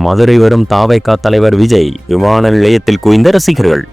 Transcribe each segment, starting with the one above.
மதுரை வரும் தாவைக்கா தலைவர் விஜய் விமான நிலையத்தில் குவிந்த ரசிகர்கள்.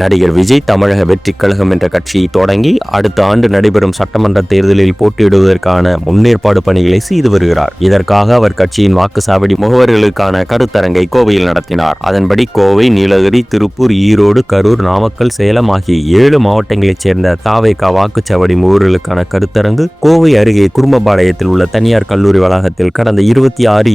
நடிகர் விஜய் தமிழக வெற்றிக் கழகம் என்ற கட்சியை தொடங்கி அடுத்த ஆண்டு நடைபெறும் சட்டமன்ற தேர்தலில் போட்டியிடுவதற்கான முன்னேற்பாடு பணிகளை செய்து வருகிறார். இதற்காக அவர் கட்சியின் வாக்குச்சாவடி முகவர்களுக்கான கருத்தரங்கை கோவையில் நடத்தினார். அதன்படி கோவை நீலகிரி திருப்பூர் ஈரோடு கரூர் நாமக்கல் சேலம் ஆகிய ஏழு மாவட்டங்களைச் சேர்ந்த தாவேகா வாக்குச்சாவடி முகவர்களுக்கான கருத்தரங்கு கோவை அருகே குடும்பபாளையத்தில் உள்ள தனியார் கல்லூரி வளாகத்தில் கடந்த இருபத்தி ஆறு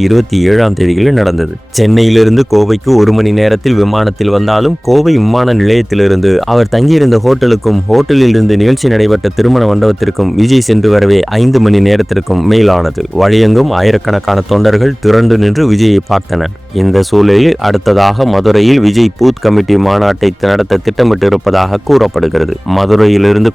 இருபத்தி ஏழாம் தேதிகளில் நடந்தது. சென்னையிலிருந்து கோவைக்கு ஒரு மணி நேரத்தில் விமானத்தில் வந்தாலும் கோவை விமான நிலையத்திலிருந்து அவர் தங்கியிருந்த ஹோட்டலுக்கும் ஹோட்டலில் இருந்து நிகழ்ச்சி நடைபெற்ற திருமண மண்டபத்திற்கும் விஜய் சென்று வரவே ஐந்து மணி நேரத்திற்கும் மேலானது. வழியெங்கும் ஆயிரக்கணக்கான தொண்டர்கள் திரண்டு நின்று விஜயை பார்த்தனர். இந்த சூழலில் அடுத்ததாக மதுரையில் விஜய் பூத் கமிட்டி மாநாட்டை நடத்த திட்டமிட்டிருப்பதாக கூறப்படுகிறது. மதுரையிலிருந்து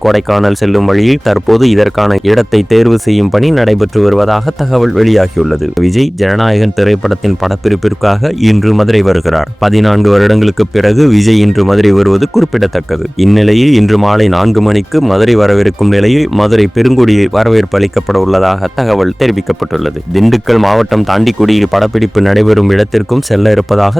கொடைக்கானல் செல்லும் வழியில் தற்போது இதற்கான இடத்தை தேர்வு செய்யும் பணி நடைபெற்று வருவதாக தகவல் வெளியாகியுள்ளது. விஜய் ஜனநாயகன் திரைப்படத்தின் படப்பிடிப்பிற்காக இன்று மதுரை வருகிறார். பதினான்கு வருடங்களுக்கு பிறகு விஜய் இன்று மதுரை வருவது குறிப்பிடத்தக்கது. இந்நிலையில் இன்று மாலை நான்கு மணிக்கு மதுரை வரவிருக்கும் நிலையில் மதுரை பெருங்குடியில் வரவேற்பு அளிக்கப்பட உள்ளதாக தகவல் தெரிவிக்கப்பட்டுள்ளது. திண்டுக்கல் மாவட்டம் தாண்டிக்குடியில் படப்பிடிப்பு நடைபெறும் இடத்திற்கும் செல்ல இருப்பதாக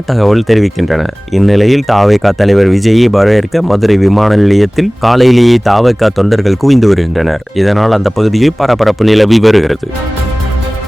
தகவல் தெரிவிக்கின்றன. இந்நிலையில் தாவேகா தலைவர் விஜயை வரவேற்க மதுரை விமான நிலையத்தில் காலையிலேயே தாவேகா தொண்டர்கள் குவிந்து வருகின்றனர். இதனால் அந்த பகுதியில் பரபரப்பு நிலவி வருகிறது.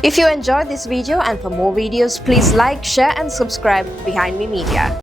If you enjoyed this video and for more videos, please like, share and subscribe Behind Me Media.